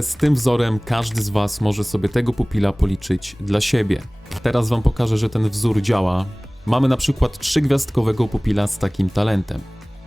Z tym wzorem każdy z Was może sobie tego pupila policzyć dla siebie. Teraz Wam pokażę, że ten wzór działa. Mamy na przykład trzygwiazdkowego pupila z takim talentem.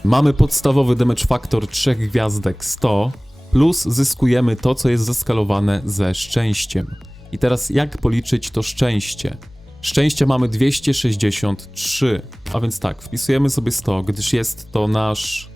Mamy podstawowy damage factor 3 gwiazdek 100, plus zyskujemy to, co jest zeskalowane ze szczęściem. I teraz jak policzyć to szczęście? Szczęścia mamy 263, a więc tak, wpisujemy sobie 100, gdyż jest to nasz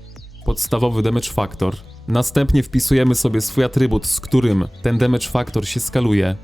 podstawowy damage factor. Następnie wpisujemy sobie swój atrybut, z którym ten damage factor się skaluje.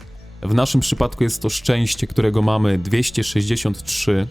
W naszym przypadku jest to szczęście, którego mamy 263.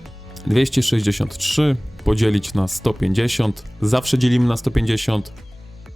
263 podzielić na 150. Zawsze dzielimy na 150.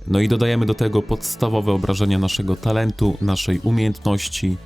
No i dodajemy do tego podstawowe obrażenia naszego talentu, naszej umiejętności.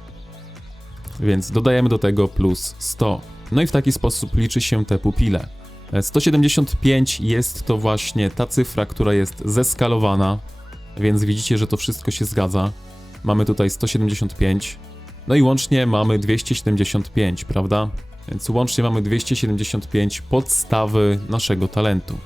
Więc dodajemy do tego plus 100. No i w taki sposób liczy się te pupile. E, 175 jest to właśnie ta cyfra, która jest zeskalowana, więc widzicie, że to wszystko się zgadza. Mamy tutaj 175, no i łącznie mamy 275, prawda? Więc łącznie mamy 275 podstawy naszego talentu.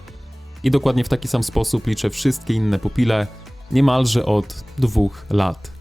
I dokładnie w taki sam sposób liczę wszystkie inne pupile niemalże od dwóch lat.